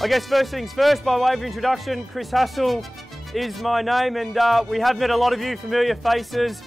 I guess first things first, by way of introduction, Chris Hassall is my name and uh, we have met a lot of you familiar faces.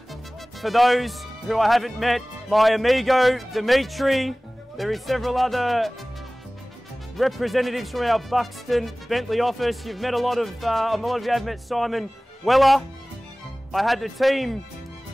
For those who I haven't met, my amigo Dimitri, there is several other representatives from our Buxton Bentleigh office. You've met a lot of, uh, a lot of you have met Simon Weller. I had the team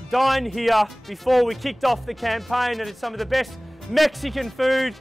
dine here before we kicked off the campaign and it's some of the best Mexican food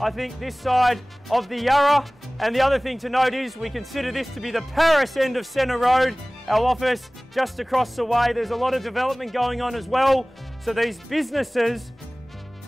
I think this side of the Yarra. And the other thing to note is we consider this to be the Paris end of Centre Road, our office just across the way. There's a lot of development going on as well. So these businesses,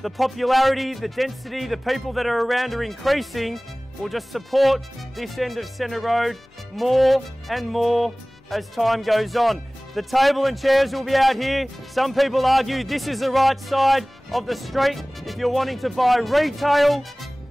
the popularity, the density, the people that are around are increasing will just support this end of Centre Road more and more as time goes on. The table and chairs will be out here. Some people argue this is the right side of the street if you're wanting to buy retail,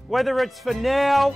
whether it's for now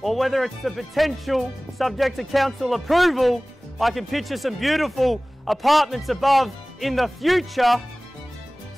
or whether it's the potential subject to council approval. I can picture some beautiful apartments above in the future.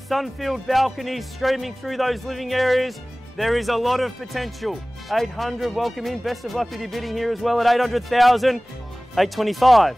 Sunfield balconies streaming through those living areas. There is a lot of potential. 800, welcome in. Best of luck with your bidding here as well at 800,000, 825.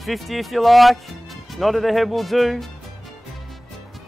50 if you like. Nod of the head will do.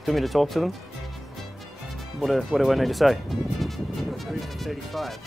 Do me to talk to them? What do, what do I need to say? 35.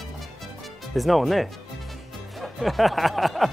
There's no one there.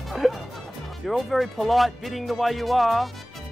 You're all very polite, bidding the way you are.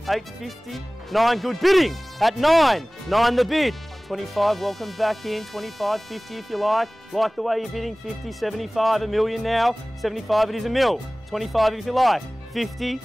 850. Nine, good bidding. At nine, nine the bid. 25, welcome back in. 25, 50 if you like. Like the way you're bidding, 50, 75, a million now. 75, it is a mil. 25 if you like. 50,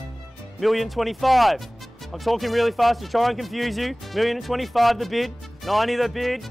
million 25. I'm talking really fast to try and confuse you. Million and 25 the bid, 90 the bid.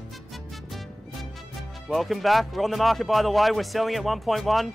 Welcome back. We're on the market by the way. We're selling at 1.1.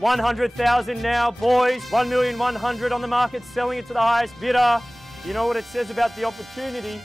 100,000 now, boys. 1,100 on the market, selling it to the highest bidder. You know what it says about the opportunity,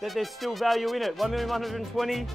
that there's still value in it. 1,120.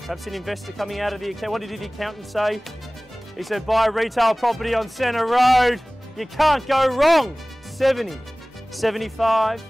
Perhaps an investor coming out of the account. What did the accountant say? He said, buy a retail property on Centre Road. You can't go wrong. 70, 75,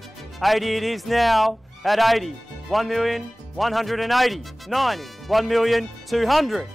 80 it is now at 80, 1 million, 180, 90, 1 million, 200,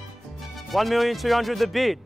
1 million, 200 the bid.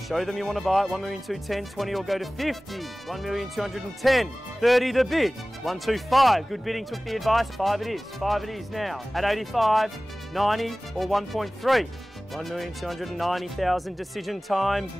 Show them you want to buy it, 1 million, 210, 20 will go to 50, 1 million, 210, 30 the bid, 125, good bidding. Took the advice, 5 it is, 5 it is now, at 85, 90 or 1.3, 1,290,000 decision time,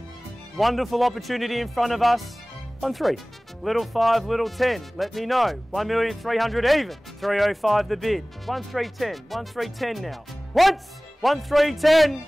wonderful opportunity in front of us, on 3. Little 5, little 10, let me know. 1,300 even. 305 the bid. 1310, 1310 now. Once, 1310.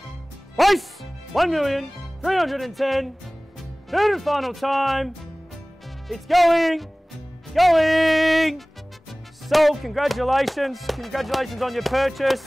Twice, 1,310. Third and final time. It's going, going. Sold, congratulations. Congratulations on your purchase.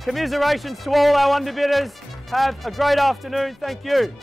Commiserations to all our underbidders. Have a great afternoon. Thank you.